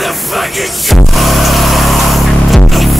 it's I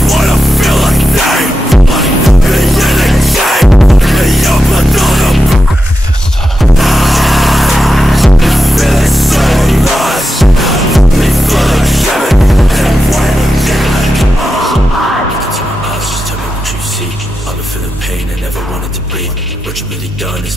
wanna feel like they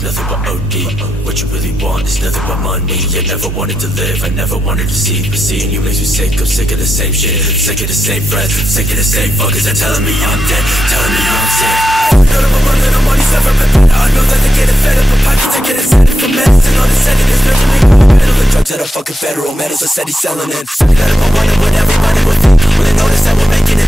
nothing but OD What you really want is nothing but money. You never wanted to live, I never wanted to see But seeing you makes me sick, I'm sick of the same shit. Sick of the same friends, sick of the same fuckers They're telling me I'm dead, telling me I'm sick. None of my money, no money's never been better I know that they're getting fed up, but pockets are getting set for medicine All the senators, there's a ring Medal the drugs that are fucking federal medals I said he's selling it. Out of my wonder what everybody would think. When they notice that we're making a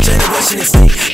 generation extinct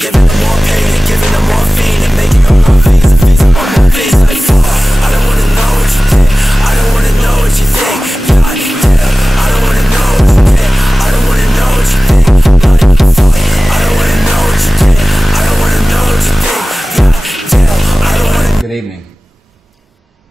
Good evening.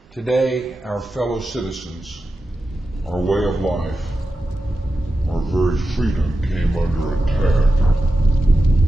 Today, our fellow citizens, our way of life, our very freedom came under attack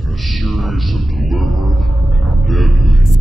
in a series of deliberate and deadly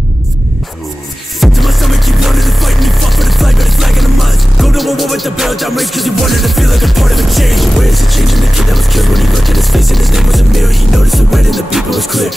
terrorist To my stomach, keep wanting to fight me. Fought for the flag, but it's lagging a month. Go to a war with the barrel down range Cause he wanted to feel like a part of a change. Where's the change in the kid that was killed When he looked at his face and his name was a mirror He noticed the red and the people was clear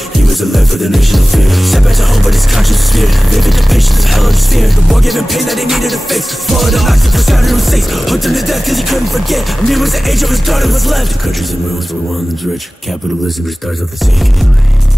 fear. Sent back to home, but his conscience was seared Living the patience of hell and fear. The war him pain that he needed to face. Followed the octopus out in six Hooked him to death cause he couldn't forget. I mean, was the age of his daughter was left. The country's in ruins, but one of them's rich. Capitalism is stars of the sea